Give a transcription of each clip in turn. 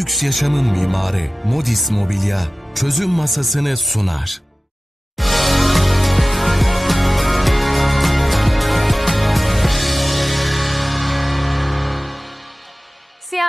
Lüks yaşamın mimarı Modis Mobilya çözüm masasını sunar.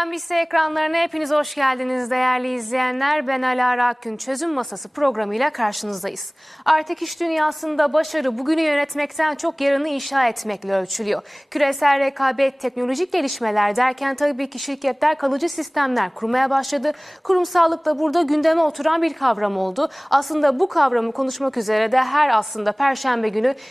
CNBC ekranlarına hepiniz hoş geldiniz değerli izleyenler. Ben Alara Akgün Çözüm Masası programıyla karşınızdayız. Artık iş dünyasında başarı bugünü yönetmekten çok yarını inşa etmekle ölçülüyor. Küresel rekabet, teknolojik gelişmeler derken tabii ki şirketler kalıcı sistemler kurmaya başladı. Kurumsallık da burada gündeme oturan bir kavram oldu. Aslında bu kavramı konuşmak üzere de her aslında perşembe günü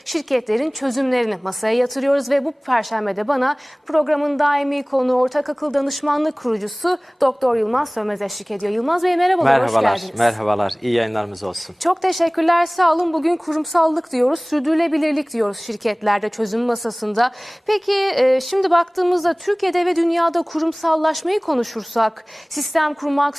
şirketlerin çözümlerini masaya yatırıyoruz ve bu perşembe de bana programın daimi konu ortak akıl danışmanlık kurucusu Doktor Yılmaz Sönmez eşlik ediyor. Yılmaz Bey merhabalar, hoş Merhabalar, geldiniz. merhabalar. İyi yayınlarımız olsun. Çok teşekkürler sağ olun. Bugün kurumsallık diyoruz, sürdürülebilirlik diyoruz şirketlerde çözüm masasında. Peki e, şimdi baktığımızda Türkiye'de ve dünyada kurumsallaşmayı konuşursak sistem kurmak,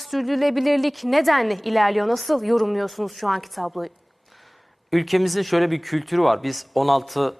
sürdürülebilirlik nedenle ilerliyor? Nasıl yorumluyorsunuz şu anki tabloyu? Ülkemizin şöyle bir kültürü var. Biz 16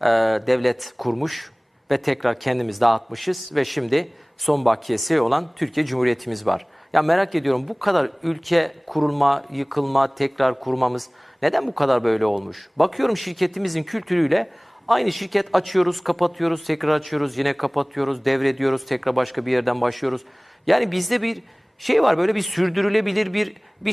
e, devlet kurmuş ve tekrar kendimiz dağıtmışız ve şimdi son bakiyesi olan Türkiye Cumhuriyetimiz var. Ya merak ediyorum bu kadar ülke kurulma, yıkılma, tekrar kurmamız neden bu kadar böyle olmuş? Bakıyorum şirketimizin kültürüyle aynı şirket açıyoruz, kapatıyoruz, tekrar açıyoruz, yine kapatıyoruz, devrediyoruz, tekrar başka bir yerden başlıyoruz. Yani bizde bir şey var böyle bir sürdürülebilir bir bir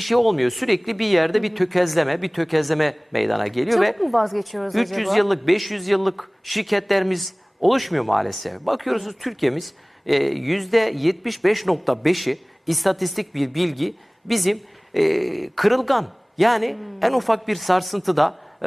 şey olmuyor. Sürekli bir yerde bir tökezleme, bir tökezleme meydana geliyor ve Çabuk mu vazgeçiyoruz 300 acaba? yıllık, 500 yıllık şirketlerimiz oluşmuyor maalesef. Bakıyoruz Türkiye'miz e, %75.5'i istatistik bir bilgi bizim e, kırılgan. Yani en ufak bir sarsıntıda e,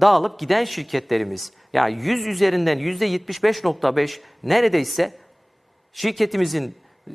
dağılıp giden şirketlerimiz. Yani 100 üzerinden %75.5 neredeyse şirketimizin e,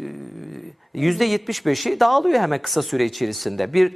%75'i dağılıyor hemen kısa süre içerisinde. Bir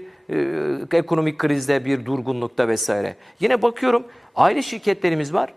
e, ekonomik krizde, bir durgunlukta vesaire. Yine bakıyorum aile şirketlerimiz var.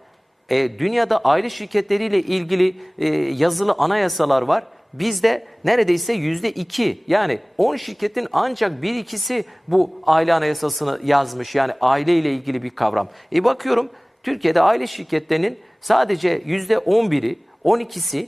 E, dünyada aile şirketleriyle ilgili e, yazılı anayasalar var. Bizde neredeyse yüzde iki yani 10 şirketin ancak bir ikisi bu aile anayasasını yazmış. Yani aile ile ilgili bir kavram. E bakıyorum Türkiye'de aile şirketlerinin sadece yüzde 11'i 12'si e,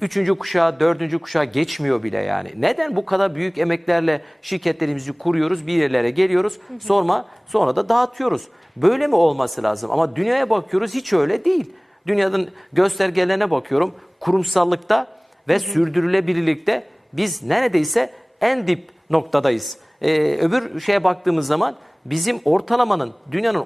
üçüncü kuşağı, dördüncü kuşağı geçmiyor bile yani. Neden bu kadar büyük emeklerle şirketlerimizi kuruyoruz, bir yerlere geliyoruz, sorma, sonra da dağıtıyoruz. Böyle mi olması lazım? Ama dünyaya bakıyoruz hiç öyle değil. Dünyanın göstergelerine bakıyorum, kurumsallıkta ve sürdürülebilirlikte biz neredeyse en dip noktadayız. Ee, öbür şeye baktığımız zaman bizim ortalamanın, dünyanın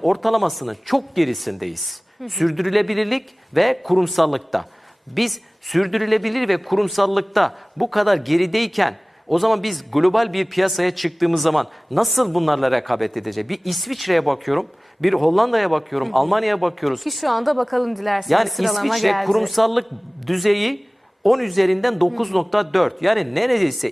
ortalamasının çok gerisindeyiz. Sürdürülebilirlik ve kurumsallıkta. Biz sürdürülebilir ve kurumsallıkta bu kadar gerideyken o zaman biz global bir piyasaya çıktığımız zaman nasıl bunlarla rekabet edeceğiz? Bir İsviçre'ye bakıyorum, bir Hollanda'ya bakıyorum, Almanya'ya bakıyoruz. Ki şu anda bakalım dilerseniz Yani sıralama İsviçre geldi. kurumsallık düzeyi 10 üzerinden 9.4. Yani neredeyse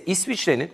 İsviçre'nin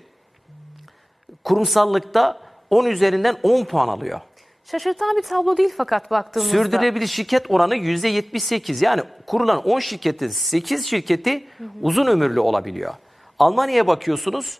kurumsallıkta 10 üzerinden 10 puan alıyor. Şaşırtan bir tablo değil fakat baktığımızda. Sürdürülebilir şirket oranı %78. Yani kurulan 10 şirketin 8 şirketi uzun ömürlü olabiliyor. Almanya'ya bakıyorsunuz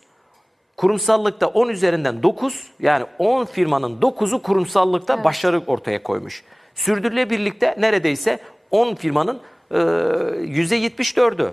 kurumsallıkta 10 üzerinden 9 yani 10 firmanın 9'u kurumsallıkta başarı ortaya koymuş. Sürdürülebilirlikte neredeyse 10 firmanın e, %74'ü.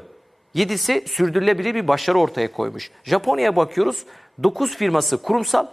7'si sürdürülebilir bir başarı ortaya koymuş. Japonya'ya bakıyoruz 9 firması kurumsal,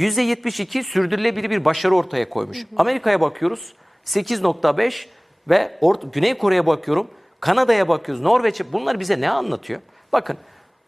%72 sürdürülebilir bir başarı ortaya koymuş. Amerika'ya bakıyoruz 8.5 ve Ort Güney Kore'ye bakıyorum, Kanada'ya bakıyoruz, Norveç'e bunlar bize ne anlatıyor? Bakın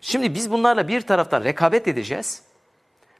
şimdi biz bunlarla bir taraftan rekabet edeceğiz.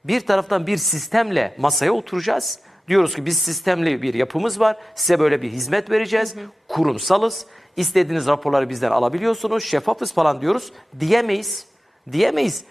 Bir taraftan bir sistemle masaya oturacağız. Diyoruz ki biz sistemli bir yapımız var. Size böyle bir hizmet vereceğiz. Kurumsalız. İstediğiniz raporları bizden alabiliyorsunuz. Şeffafız falan diyoruz. Diyemeyiz. Diyemeyiz.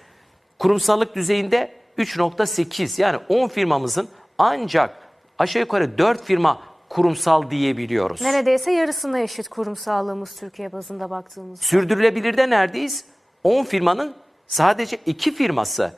Kurumsallık düzeyinde 3.8 yani 10 firmamızın ancak aşağı yukarı 4 firma kurumsal diyebiliyoruz. Neredeyse yarısına eşit kurumsallığımız Türkiye bazında baktığımızda. Sürdürülebilirde neredeyiz? 10 firmanın sadece 2 firması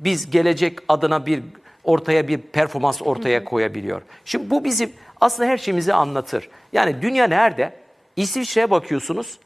biz gelecek adına bir ortaya bir performans ortaya koyabiliyor. Şimdi bu bizim aslında her şeyimizi anlatır. Yani dünya nerede? İsviçre'ye bakıyorsunuz,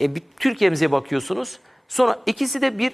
e, bir Türkiye'mize bakıyorsunuz. Sonra ikisi de bir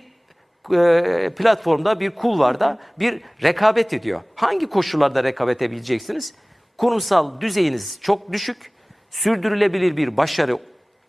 platformda, bir kulvarda bir rekabet ediyor. Hangi koşullarda rekabet edebileceksiniz? Kurumsal düzeyiniz çok düşük, sürdürülebilir bir başarı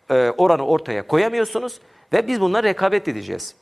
e, oranı ortaya koyamıyorsunuz Ve biz bununla rekabet edeceğiz.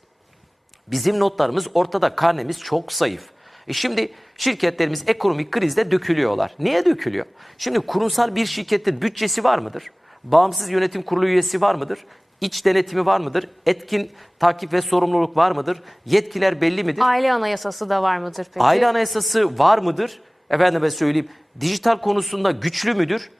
Bizim notlarımız ortada, karnemiz çok zayıf. E şimdi şirketlerimiz ekonomik krizde dökülüyorlar. Niye dökülüyor? Şimdi kurumsal bir şirketin bütçesi var mıdır? Bağımsız yönetim kurulu üyesi var mıdır? İç denetimi var mıdır? Etkin takip ve sorumluluk var mıdır? Yetkiler belli midir? Aile anayasası da var mıdır peki? Aile anayasası var mıdır? Efendime söyleyeyim. Dijital konusunda güçlü müdür?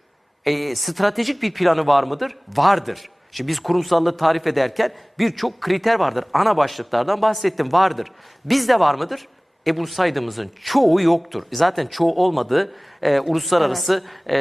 E, stratejik bir planı var mıdır? Vardır. Şimdi biz kurumsallığı tarif ederken birçok kriter vardır. Ana başlıklardan bahsettim vardır. Bizde var mıdır? E bu saydığımızın çoğu yoktur. Zaten çoğu olmadığı e, uluslararası e,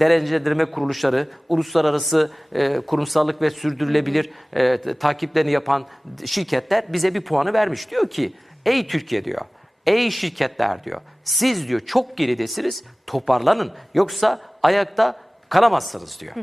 derecelendirme kuruluşları, uluslararası e, kurumsallık ve sürdürülebilir e, takiplerini yapan şirketler bize bir puanı vermiş. Diyor ki ey Türkiye diyor, ey şirketler diyor, siz diyor çok geridesiniz. Toparlanın. Yoksa ayakta kalamazsınız diyor.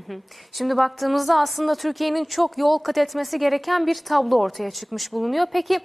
Şimdi baktığımızda aslında Türkiye'nin çok yol kat etmesi gereken bir tablo ortaya çıkmış bulunuyor. Peki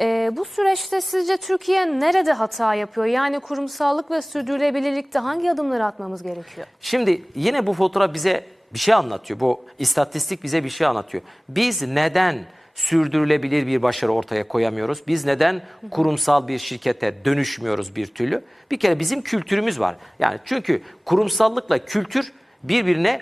e, bu süreçte sizce Türkiye nerede hata yapıyor? Yani kurumsallık ve sürdürülebilirlikte hangi adımları atmamız gerekiyor? Şimdi yine bu fotoğraf bize bir şey anlatıyor. Bu istatistik bize bir şey anlatıyor. Biz neden sürdürülebilir bir başarı ortaya koyamıyoruz? Biz neden kurumsal bir şirkete dönüşmüyoruz bir türlü? Bir kere bizim kültürümüz var. Yani çünkü kurumsallıkla kültür birbirine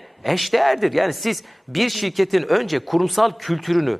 eşdeğerdir. Yani siz bir şirketin önce kurumsal kültürünü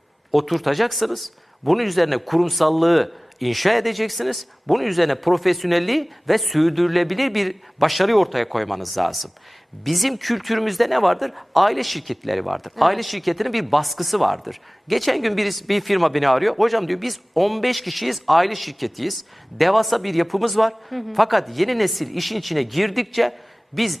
oturtacaksınız. Bunun üzerine kurumsallığı inşa edeceksiniz. Bunun üzerine profesyonelliği ve sürdürülebilir bir başarıyı ortaya koymanız lazım. Bizim kültürümüzde ne vardır? Aile şirketleri vardır. Aile şirketinin bir baskısı vardır. Geçen gün birisi, bir firma beni arıyor. Hocam diyor biz 15 kişiyiz, aile şirketiyiz. Devasa bir yapımız var. Fakat yeni nesil işin içine girdikçe biz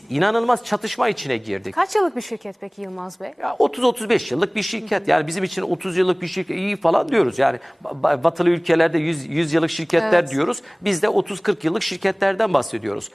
inanılmaz çatışma içine girdik. Kaç yıllık bir şirket peki Yılmaz Bey? Ya 30-35 yıllık bir şirket. Yani bizim için 30 yıllık bir şirket iyi falan diyoruz. Yani ba- batılı ülkelerde 100, 100 yıllık şirketler Evet. diyoruz. Biz de 30-40 yıllık şirketlerden bahsediyoruz.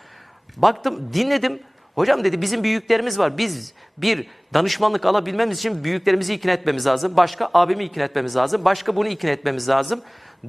Baktım, dinledim. Hocam dedi bizim büyüklerimiz var. Biz bir danışmanlık alabilmemiz için büyüklerimizi ikna etmemiz lazım. Başka abimi ikna etmemiz lazım. Başka bunu ikna etmemiz lazım.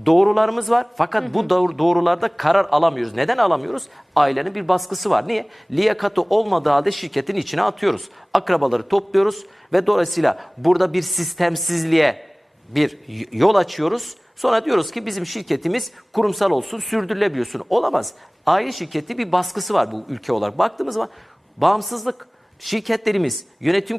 Doğrularımız var fakat bu doğru, doğrularda karar alamıyoruz. Neden alamıyoruz? Ailenin bir baskısı var. Niye? Liyakatı olmadığı halde şirketin içine atıyoruz. Akrabaları topluyoruz ve dolayısıyla burada bir sistemsizliğe bir yol açıyoruz. Sonra diyoruz ki bizim şirketimiz kurumsal olsun, sürdürülebilir olsun. Olamaz. Aile şirketi bir baskısı var bu ülke olarak. Baktığımız zaman bağımsızlık, şirketlerimiz, yönetim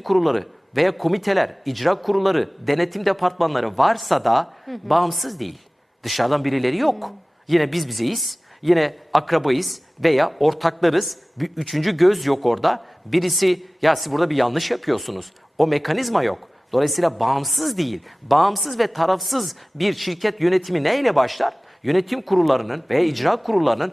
kurulları veya komiteler, icra kurulları, denetim departmanları varsa da bağımsız değil. Dışarıdan birileri yok. Yine biz bizeyiz. Yine akrabayız veya ortaklarız. Bir üçüncü göz yok orada. Birisi ya siz burada bir yanlış yapıyorsunuz. O mekanizma yok. Dolayısıyla bağımsız değil. Bağımsız ve tarafsız bir şirket yönetimi neyle başlar? Yönetim kurullarının veya icra kurullarının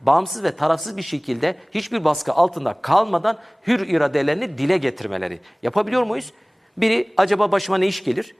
bağımsız ve tarafsız bir şekilde hiçbir baskı altında kalmadan hür iradelerini dile getirmeleri. Yapabiliyor muyuz? Biri acaba başıma ne iş gelir?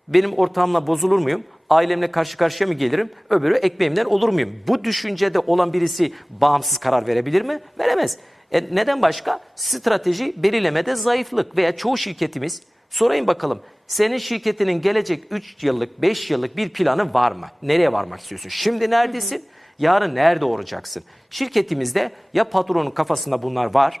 Benim ortağımla bozulur muyum? Ailemle karşı karşıya mı gelirim? Öbürü ekmeğimden olur muyum? Bu düşüncede olan birisi bağımsız karar verebilir mi? Veremez. E neden başka? Strateji belirlemede zayıflık veya çoğu şirketimiz sorayım bakalım. Senin şirketinin gelecek 3 yıllık, 5 yıllık bir planı var mı? Nereye varmak istiyorsun? Şimdi neredesin? Yarın nerede olacaksın? Şirketimizde ya patronun kafasında bunlar var,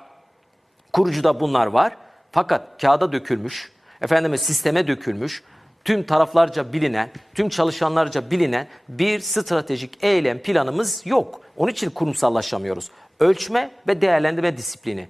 Kurucuda bunlar var. Fakat kağıda dökülmüş, efendime sisteme dökülmüş, tüm taraflarca bilinen, tüm çalışanlarca bilinen bir stratejik eylem planımız yok. Onun için kurumsallaşamıyoruz. Ölçme ve değerlendirme disiplini.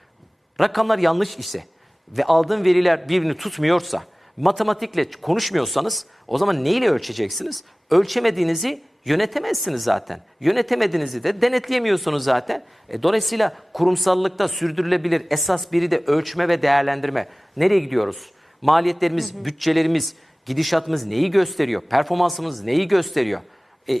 Rakamlar yanlış ise ve aldığın veriler birbirini tutmuyorsa, matematikle konuşmuyorsanız o zaman neyle ölçeceksiniz? Ölçemediğinizi yönetemezsiniz zaten. Yönetemediğinizi de denetleyemiyorsunuz zaten. E, dolayısıyla kurumsallıkta sürdürülebilir esas biri de ölçme ve değerlendirme. Nereye gidiyoruz? Maliyetlerimiz, bütçelerimiz, gidişatımız neyi gösteriyor? Performansımız neyi gösteriyor? E, e,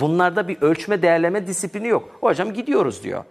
bunlarda bir ölçme değerleme disiplini yok. Hocam gidiyoruz diyor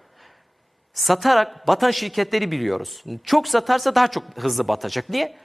satarak batan şirketleri biliyoruz. Çok satarsa daha çok hızlı batacak. Niye?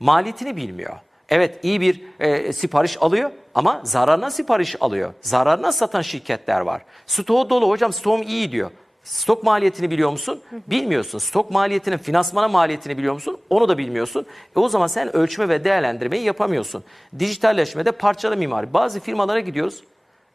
Maliyetini bilmiyor. Evet iyi bir e, sipariş alıyor ama zararına sipariş alıyor. Zararına satan şirketler var. Stoğu dolu hocam stoğum iyi diyor. Stok maliyetini biliyor musun? Bilmiyorsun. Stok maliyetinin finansmana maliyetini biliyor musun? Onu da bilmiyorsun. E o zaman sen ölçme ve değerlendirmeyi yapamıyorsun. Dijitalleşmede parçalı mimari. Bazı firmalara gidiyoruz.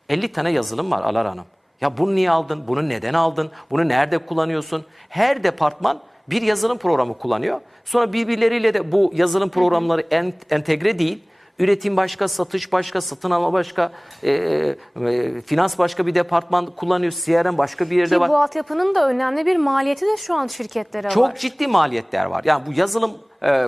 50 tane yazılım var Alar Hanım. Ya bunu niye aldın? Bunu neden aldın? Bunu nerede kullanıyorsun? Her departman bir yazılım programı kullanıyor. Sonra birbirleriyle de bu yazılım programları en- entegre değil. Üretim başka, satış başka, satın alma başka, e, e, finans başka bir departman kullanıyor, CRM başka bir yerde Ki var. bu altyapının da önemli bir maliyeti de şu an şirketlere Çok var. ciddi maliyetler var. Yani bu yazılım e,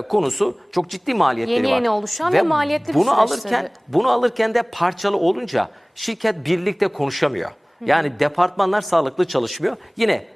konusu çok ciddi maliyetleri Yeni var. yeni oluşan ve maliyetli bir bunu süreç alırken tabii. bunu alırken de parçalı olunca şirket birlikte konuşamıyor. Yani departmanlar sağlıklı çalışmıyor. Yine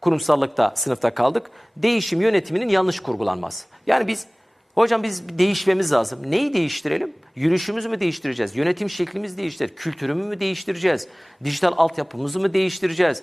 kurumsallıkta sınıfta kaldık. Değişim yönetiminin yanlış kurgulanması. Yani biz hocam biz değişmemiz lazım. Neyi değiştirelim? Yürüyüşümüzü mü değiştireceğiz? Yönetim şeklimizi değiştir. Kültürümü mü değiştireceğiz? Dijital altyapımızı mı değiştireceğiz?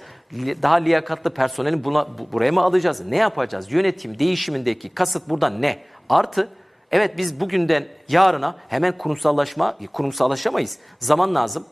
Daha liyakatlı personeli buna, bu- buraya mı alacağız? Ne yapacağız? Yönetim değişimindeki kasıt burada ne? Artı evet biz bugünden yarına hemen kurumsallaşma kurumsallaşamayız. Zaman lazım.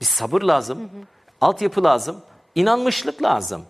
Bir sabır lazım, altyapı lazım, inanmışlık lazım.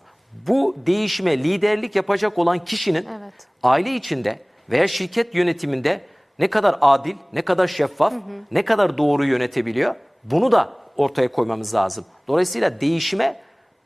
Bu değişime liderlik yapacak olan kişinin Evet. aile içinde veya şirket yönetiminde ne kadar adil, ne kadar şeffaf, ne kadar doğru yönetebiliyor bunu da ortaya koymamız lazım. Dolayısıyla değişime,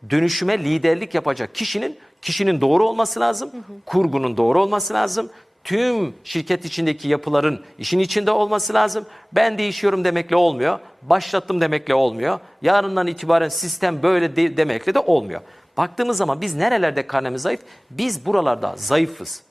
dönüşüme liderlik yapacak kişinin kişinin doğru olması lazım, kurgunun doğru olması lazım. Tüm şirket içindeki yapıların işin içinde olması lazım. Ben değişiyorum demekle olmuyor. Başlattım demekle olmuyor. Yarından itibaren sistem böyle de- demekle de olmuyor. Baktığımız zaman biz nerelerde karnemiz zayıf? Biz buralarda zayıfız.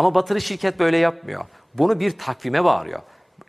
Ama batılı şirket böyle yapmıyor. Bunu bir takvime bağırıyor.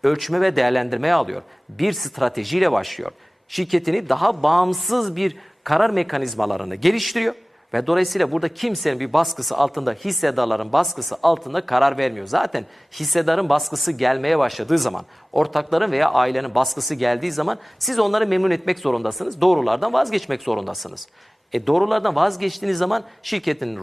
Ölçme ve değerlendirmeye alıyor. Bir stratejiyle başlıyor. Şirketini daha bağımsız bir karar mekanizmalarını geliştiriyor. Ve dolayısıyla burada kimsenin bir baskısı altında, hissedarların baskısı altında karar vermiyor. Zaten hissedarın baskısı gelmeye başladığı zaman, ortakların veya ailenin baskısı geldiği zaman siz onları memnun etmek zorundasınız. Doğrulardan vazgeçmek zorundasınız. E doğrulardan vazgeçtiğiniz zaman şirketin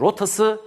rotası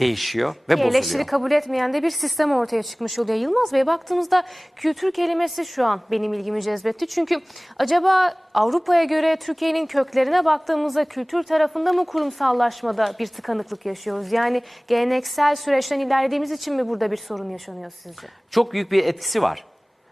değişiyor ve Ki Eleştiri bozuluyor. kabul etmeyen de bir sistem ortaya çıkmış oluyor. Yılmaz Bey baktığımızda kültür kelimesi şu an benim ilgimi cezbetti. Çünkü acaba Avrupa'ya göre Türkiye'nin köklerine baktığımızda kültür tarafında mı kurumsallaşmada bir tıkanıklık yaşıyoruz? Yani geleneksel süreçten ilerlediğimiz için mi burada bir sorun yaşanıyor sizce? Çok büyük bir etkisi var.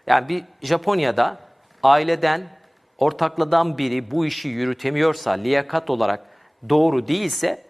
Yani bir Japonya'da aileden, ortakladan biri bu işi yürütemiyorsa, liyakat olarak doğru değilse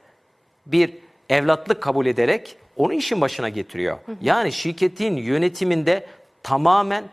bir evlatlık kabul ederek onu işin başına getiriyor. Yani şirketin yönetiminde tamamen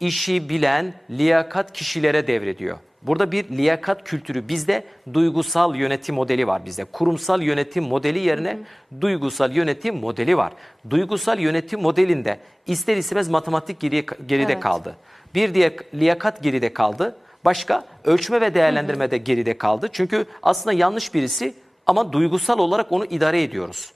işi bilen liyakat kişilere devrediyor. Burada bir liyakat kültürü bizde duygusal yönetim modeli var bizde. Kurumsal yönetim modeli yerine duygusal yönetim modeli var. Duygusal yönetim modelinde ister istemez matematik geriye, geride Evet. kaldı. Bir diğer liyakat geride kaldı. Başka ölçme ve değerlendirme de geride kaldı. Çünkü aslında yanlış birisi ama duygusal olarak onu idare ediyoruz.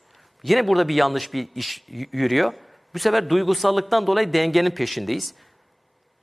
Yine burada bir yanlış bir iş yürüyor. Bu sefer duygusallıktan dolayı dengenin peşindeyiz.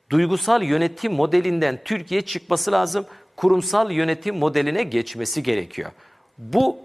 Duygusal yönetim modelinden Türkiye çıkması lazım. Kurumsal yönetim modeline geçmesi gerekiyor. Bu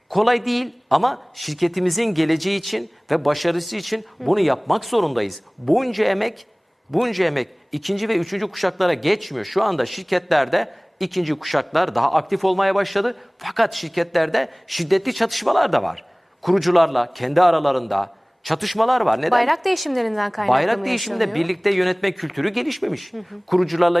kolay değil ama şirketimizin geleceği için ve başarısı için bunu yapmak zorundayız. Bunca emek, bunca emek ikinci ve üçüncü kuşaklara geçmiyor. Şu anda şirketlerde ikinci kuşaklar daha aktif olmaya başladı. Fakat şirketlerde şiddetli çatışmalar da var. Kurucularla kendi aralarında çatışmalar var. Neden? Bayrak değişimlerinden kaynaklı Bayrak değişiminde yaşanıyor? birlikte yönetme kültürü gelişmemiş. Kurucularla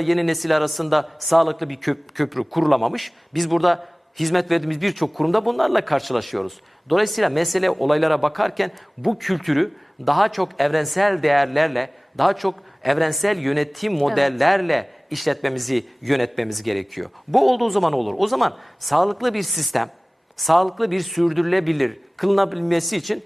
yeni nesil arasında sağlıklı bir köp- köprü kurulamamış. Biz burada hizmet verdiğimiz birçok kurumda bunlarla karşılaşıyoruz. Dolayısıyla mesele olaylara bakarken bu kültürü daha çok evrensel değerlerle, daha çok evrensel yönetim modellerle işletmemizi, yönetmemiz gerekiyor. Bu olduğu zaman olur. O zaman sağlıklı bir sistem, sağlıklı bir sürdürülebilir kılınabilmesi için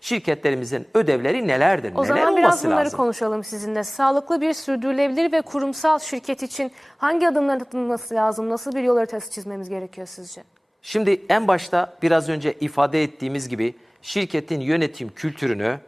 şirketlerimizin ödevleri nelerdir? O Neler zaman biraz bunları lazım? konuşalım sizinle. Sağlıklı bir sürdürülebilir ve kurumsal şirket için hangi adımların atılması lazım? Nasıl bir yol haritası çizmemiz gerekiyor sizce? Şimdi en başta biraz önce ifade ettiğimiz gibi şirketin yönetim kültürünü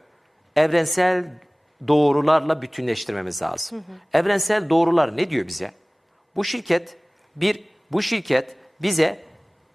evrensel doğrularla bütünleştirmemiz lazım. Evrensel doğrular ne diyor bize? Bu şirket bir bu şirket bize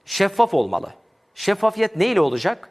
şeffaf olmalı. Şeffafiyet ne ile olacak?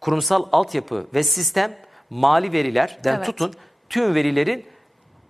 Kurumsal altyapı ve sistem mali verilerden Evet. tutun tüm verilerin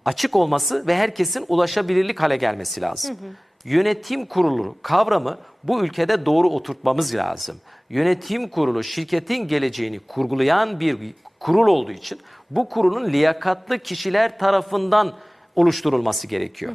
açık olması ve herkesin ulaşabilirlik hale gelmesi lazım. Yönetim kurulu kavramı bu ülkede doğru oturtmamız lazım. Yönetim kurulu şirketin geleceğini kurgulayan bir kurul olduğu için bu kurulun liyakatlı kişiler tarafından oluşturulması gerekiyor.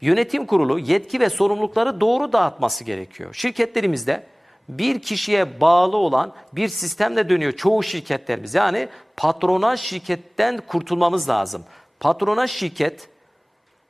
Yönetim kurulu yetki ve sorumlulukları doğru dağıtması gerekiyor. Şirketlerimizde bir kişiye bağlı olan bir sistemle dönüyor çoğu şirketlerimiz. Yani patronaj şirketten kurtulmamız lazım. Patrona şirket,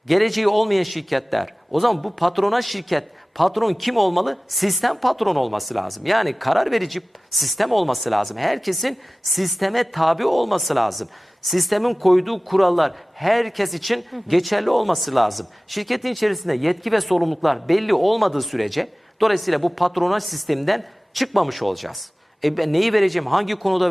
geleceği olmayan şirketler. O zaman bu patrona şirket, patron kim olmalı? Sistem patron olması lazım. Yani karar verici sistem olması lazım. Herkesin sisteme tabi olması lazım. Sistemin koyduğu kurallar herkes için geçerli olması lazım. Şirketin içerisinde yetki ve sorumluluklar belli olmadığı sürece dolayısıyla bu patronaj sisteminden çıkmamış olacağız. E ben neyi vereceğim, hangi konuda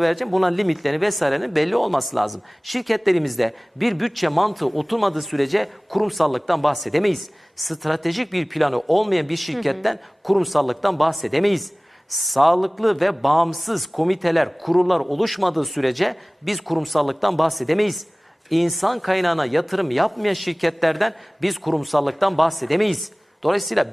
vereceğim buna limitlerini vesairenin belli olması lazım. Şirketlerimizde bir bütçe mantığı oturmadığı sürece kurumsallıktan bahsedemeyiz. Stratejik bir planı olmayan bir şirketten kurumsallıktan bahsedemeyiz. Sağlıklı ve bağımsız komiteler, kurullar oluşmadığı sürece biz kurumsallıktan bahsedemeyiz. İnsan kaynağına yatırım yapmayan şirketlerden biz kurumsallıktan bahsedemeyiz. Dolayısıyla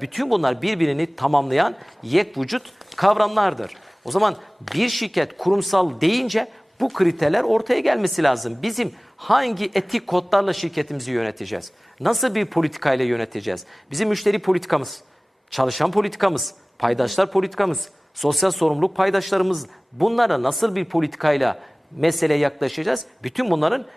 bütün bunlar birbirini tamamlayan yek vücut kavramlardır. O zaman bir şirket kurumsal deyince bu kriterler ortaya gelmesi lazım. Bizim hangi etik kodlarla şirketimizi yöneteceğiz? Nasıl bir politikayla yöneteceğiz? Bizim müşteri politikamız, çalışan politikamız, paydaşlar politikamız, sosyal sorumluluk paydaşlarımız bunlara nasıl bir politikayla meseleye yaklaşacağız? Bütün bunların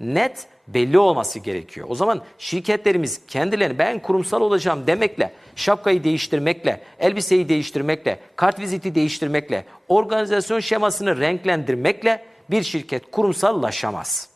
net belli olması gerekiyor. O zaman şirketlerimiz kendilerini ben kurumsal olacağım demekle, şapkayı değiştirmekle, elbiseyi değiştirmekle, kart viziti değiştirmekle, organizasyon şemasını renklendirmekle bir şirket kurumsallaşamaz.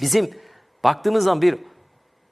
Bizim baktığımız zaman bir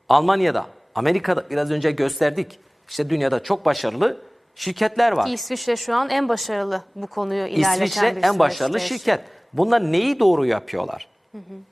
Almanya'da, Amerika'da biraz önce gösterdik. İşte dünyada çok başarılı şirketler var. İsviçre şu an en başarılı bu konuyu ilerleten İsviçre bir en başarılı süreçte şirket. Bunlar neyi doğru yapıyorlar?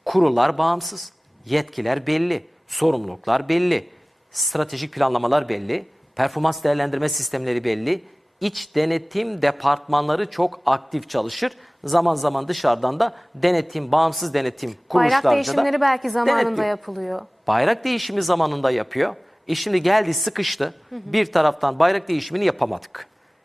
Kurullar bağımsız, yetkiler belli, sorumluluklar belli, stratejik planlamalar belli, performans değerlendirme sistemleri belli, iç denetim departmanları çok aktif çalışır. Zaman zaman dışarıdan da denetim, bağımsız denetim kuruluşlarca Bayrak da değişimleri belki zamanında denetliyor. yapılıyor. Bayrak değişimi zamanında yapıyor. E şimdi geldi sıkıştı. Bir taraftan bayrak değişimini yapamadık.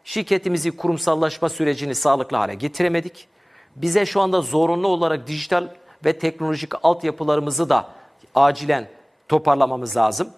Şirketimizi kurumsallaşma sürecini sağlıklı hale getiremedik. Bize şu anda zorunlu olarak dijital ve teknolojik altyapılarımızı da acilen toparlamamız lazım.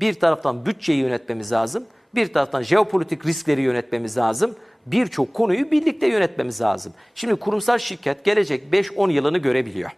Bir taraftan bütçeyi yönetmemiz lazım. Bir taraftan jeopolitik riskleri yönetmemiz lazım. Birçok konuyu birlikte yönetmemiz lazım. Şimdi kurumsal şirket gelecek 5-10 yılını görebiliyor.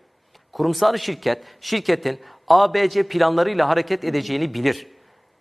Kurumsal şirket, şirketin ABC planlarıyla hareket edeceğini bilir.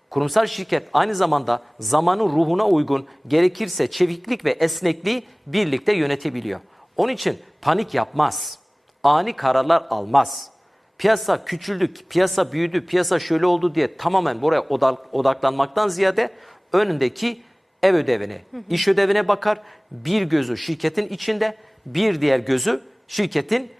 Kurumsal şirket aynı zamanda zamanın ruhuna uygun gerekirse çeviklik ve esnekliği birlikte yönetebiliyor. Onun için panik yapmaz. Ani kararlar almaz. Piyasa küçüldük, piyasa büyüdü, piyasa şöyle oldu diye tamamen buraya odak- odaklanmaktan ziyade önündeki ev ödevine, iş ödevine bakar. Bir gözü şirketin içinde, bir diğer gözü şirketin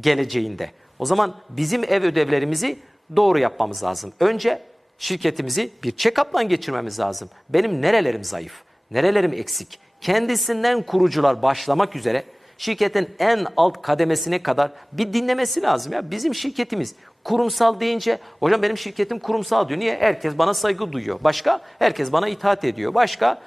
geleceğinde. O zaman bizim ev ödevlerimizi doğru yapmamız lazım. Önce şirketimizi bir check-up'tan geçirmemiz lazım. Benim nerelerim zayıf, nerelerim eksik? Kendisinden kurucular başlamak üzere şirketin en alt kademesine kadar bir dinlemesi lazım. ya. Bizim şirketimiz kurumsal deyince hocam benim şirketim kurumsal diyor. Niye? Herkes bana saygı duyuyor. Başka? Herkes bana itaat ediyor. Başka?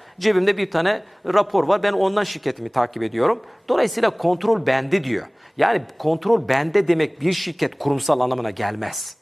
Cebimde bir tane rapor var. Ben ondan şirketimi takip ediyorum. Dolayısıyla kontrol bende diyor. Yani kontrol bende demek bir şirket kurumsal anlamına gelmez.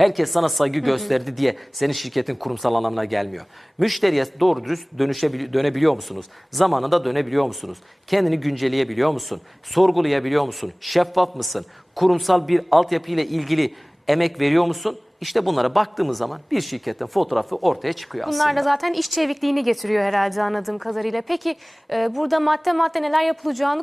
Herkes sana saygı gösterdi diye senin şirketin kurumsal anlamına gelmiyor. Müşteriye doğru dürüst dönüşebili- dönebiliyor musunuz? Zamanında dönebiliyor musunuz? Kendini güncelleyebiliyor musun? Sorgulayabiliyor musun? Şeffaf mısın? Kurumsal bir altyapı ile ilgili emek veriyor musun? İşte bunlara baktığımız zaman bir şirketin fotoğrafı ortaya çıkıyor Bunlar aslında. da zaten iş çevikliğini getiriyor herhalde anladığım kadarıyla. Peki e, burada madde madde neler yapılacağını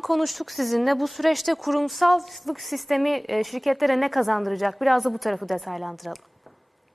konuştuk sizinle. Bu süreçte kurumsallık sistemi e, şirketlere ne kazandıracak? Biraz da bu tarafı detaylandıralım.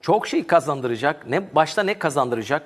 çok şey kazandıracak. Ne başta ne kazandıracak?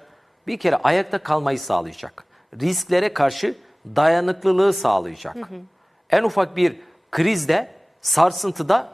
Bir kere ayakta kalmayı sağlayacak. Risklere karşı dayanıklılığı sağlayacak. En ufak bir krizde, sarsıntıda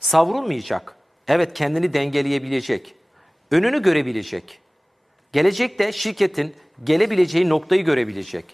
savrulmayacak. Evet kendini dengeleyebilecek. Önünü görebilecek. Gelecekte şirketin gelebileceği noktayı görebilecek.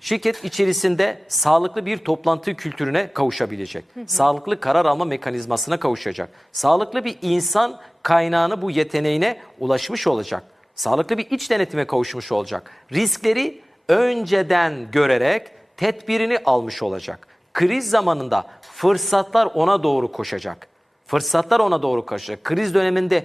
Şirket içerisinde sağlıklı bir toplantı kültürüne kavuşabilecek. Sağlıklı karar alma mekanizmasına kavuşacak. Sağlıklı bir insan kaynağını bu yeteneğine ulaşmış olacak. Sağlıklı bir iç denetime kavuşmuş olacak. Riskleri önceden görerek tedbirini almış olacak. Kriz zamanında fırsatlar ona doğru koşacak. Fırsatlar ona doğru koşacak. Kriz döneminde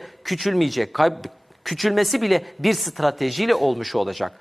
küçülmeyecek. Kayb- küçülmesi bile bir stratejiyle olmuş olacak.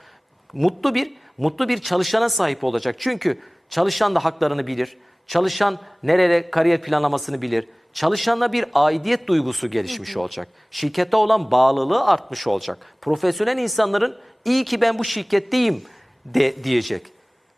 Mutlu bir mutlu bir çalışana sahip olacak. Çünkü çalışan da haklarını bilir. Çalışan nereye kariyer planlamasını bilir. Çalışanla bir aidiyet duygusu gelişmiş olacak. Şirkete olan bağlılığı artmış olacak. Profesyonel insanların iyi ki ben bu şirketteyim de, diyecek.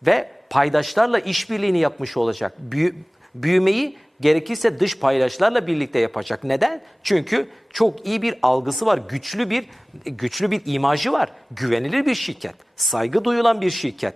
Ve paydaşlarla işbirliğini yapmış olacak. Büyü- büyümeyi gerekirse dış paydaşlarla birlikte yapacak. Neden? Çünkü çok iyi bir algısı var, güçlü bir güçlü bir imajı var. Güvenilir bir şirket, saygı duyulan bir şirket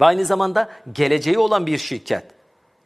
ve aynı zamanda geleceği olan bir şirket.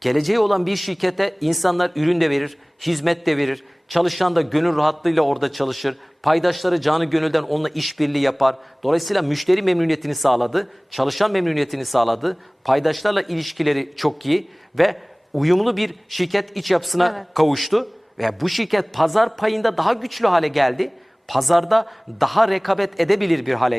Geleceği olan bir şirkete insanlar ürün de verir, hizmet de verir. Çalışan da gönül rahatlığıyla orada çalışır. Paydaşları canı gönülden onunla işbirliği yapar. Dolayısıyla müşteri memnuniyetini sağladı, çalışan memnuniyetini sağladı. Paydaşlarla ilişkileri çok iyi ve uyumlu bir şirket iç yapısına Evet. kavuştu. Ve bu şirket pazar payında daha güçlü hale geldi. Pazarda daha rekabet edebilir bir hale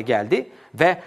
geldi ve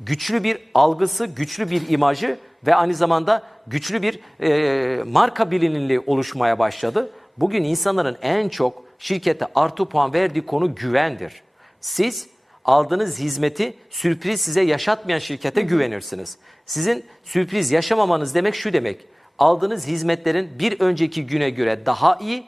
güçlü bir algısı, güçlü bir imajı ve aynı zamanda güçlü bir e, marka bilinirliği oluşmaya başladı. Bugün insanların en çok şirkete artı puan verdiği konu güvendir. Siz aldığınız hizmeti sürpriz size yaşatmayan şirkete güvenirsiniz. Sizin sürpriz yaşamamanız demek şu demek. Aldığınız hizmetlerin bir önceki güne göre daha iyi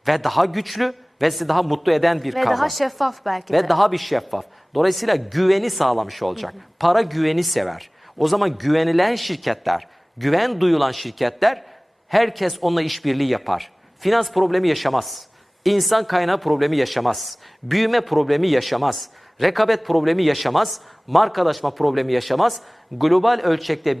ve daha güçlü ve sizi daha mutlu eden bir Ve kavram. daha şeffaf belki Ve de. daha bir şeffaf. Dolayısıyla güveni sağlamış olacak. Para güveni sever. O zaman güvenilen şirketler, güven duyulan şirketler herkes onunla işbirliği yapar. Finans problemi yaşamaz. İnsan kaynağı problemi yaşamaz. Büyüme problemi yaşamaz. Rekabet problemi yaşamaz. Markalaşma problemi yaşamaz. Global ölçekte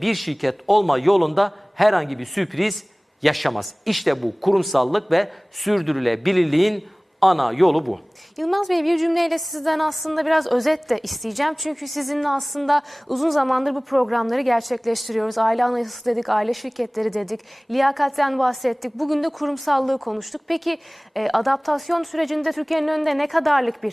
bir şirket olma yolunda herhangi bir sürpriz yaşamaz. İşte bu kurumsallık ve sürdürülebilirliğin ana yolu bu. Yılmaz Bey bir cümleyle sizden aslında biraz özet de isteyeceğim. Çünkü sizinle aslında uzun zamandır bu programları gerçekleştiriyoruz. Aile anayasası dedik, aile şirketleri dedik, liyakatten bahsettik. Bugün de kurumsallığı konuştuk. Peki e, adaptasyon sürecinde Türkiye'nin önünde ne kadarlık bir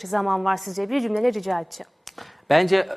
zaman var sizce? Bir cümleyle rica edeceğim. Bence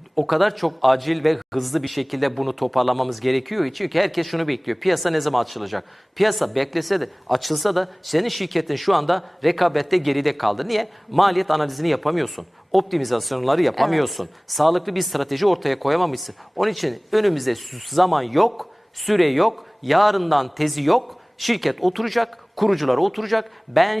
o kadar çok acil ve hızlı bir şekilde bunu toparlamamız gerekiyor. Çünkü herkes şunu bekliyor. Piyasa ne zaman açılacak? Piyasa beklese de açılsa da senin şirketin şu anda rekabette geride kaldı. Niye? Maliyet analizini yapamıyorsun. Optimizasyonları yapamıyorsun. Sağlıklı bir strateji ortaya koyamamışsın. Onun için önümüzde zaman yok, süre yok, yarından tezi yok. Şirket oturacak, kurucular oturacak. Ben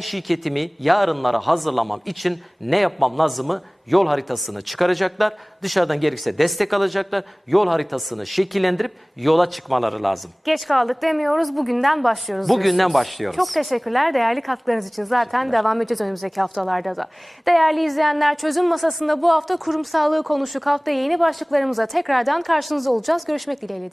şirketimi yarınlara hazırlamam için ne yapmam lazımı yol haritasını çıkaracaklar. Dışarıdan gerekirse destek alacaklar. Yol haritasını şekillendirip yola çıkmaları lazım. Geç kaldık demiyoruz. Bugünden başlıyoruz. Bugünden diyorsunuz. başlıyoruz. Çok teşekkürler değerli katkılarınız için. Zaten devam edeceğiz önümüzdeki haftalarda da. Değerli izleyenler çözüm masasında bu hafta kurumsallığı konuştuk. Hafta yeni başlıklarımıza tekrardan karşınızda olacağız. Görüşmek dileğiyle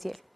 diyelim.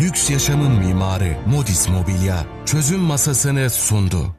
Lüks yaşamın mimarı Modis Mobilya çözüm masasını sundu.